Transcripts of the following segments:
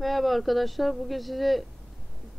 Merhaba arkadaşlar. Bugün size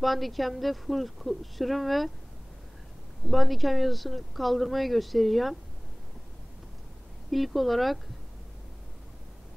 Bandicam'de full sürüm ve Bandicam yazısını kaldırmayı göstereceğim. İlk olarak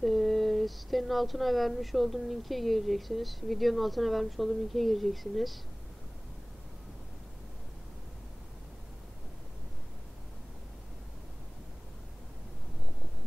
eee, sitenin altına vermiş olduğum linke gireceksiniz. Videonun altına vermiş olduğum linke gireceksiniz.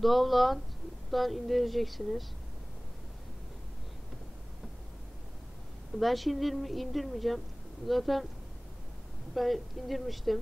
Download'dan indireceksiniz. Ben şimdi indirme- indirmeyeceğim. Zaten ben indirmiştim.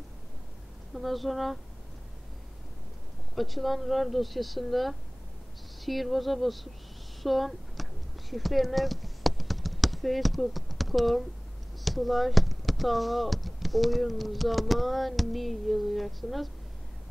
Ondan sonra açılan RAR dosyasında sihirbaza basıp son şifrene facebook.com slash daha oyun zamanı yazacaksınız.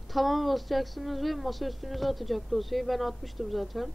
Tamam basacaksınız ve masa üstünüze atacak dosyayı. Ben atmıştım zaten.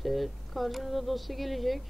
İşte karşınıza dosya gelecek.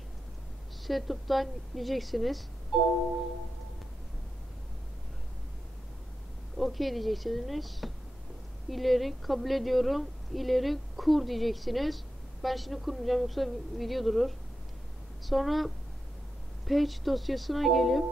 Setup'tan yükleyeceksiniz. OK diyeceksiniz. İleri kabul ediyorum. İleri kur diyeceksiniz. Ben şimdi kurmayacağım yoksa vi- video durur. Sonra page dosyasına gelip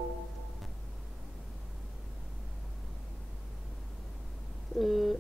eee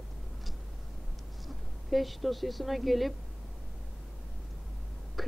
page dosyasına gelip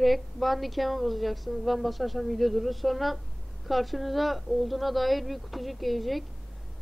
crack bandicam'a basacaksınız. Ben basarsam video durur. Sonra karşınıza olduğuna dair bir kutucuk gelecek.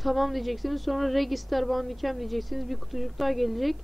Tamam diyeceksiniz. Sonra register bandicam diyeceksiniz. Bir kutucuk daha gelecek.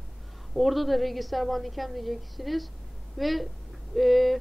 Orada da register bandicam diyeceksiniz. Ve e,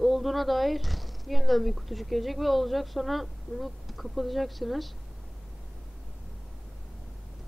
olduğuna dair yeniden bir kutucuk gelecek ve olacak. Sonra bunu kapatacaksınız.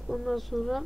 Ondan sonra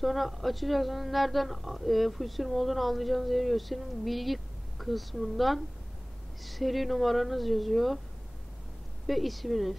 Sonra açacaksınız. Nereden e, full sürüm olduğunu anlayacağınız yeri gösterin. Bilgi kısmından seri numaranız yazıyor. Ve isminiz.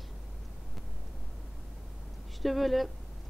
İşte böyle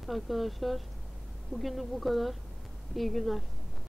arkadaşlar. Bugünlük bu kadar. İyi günler.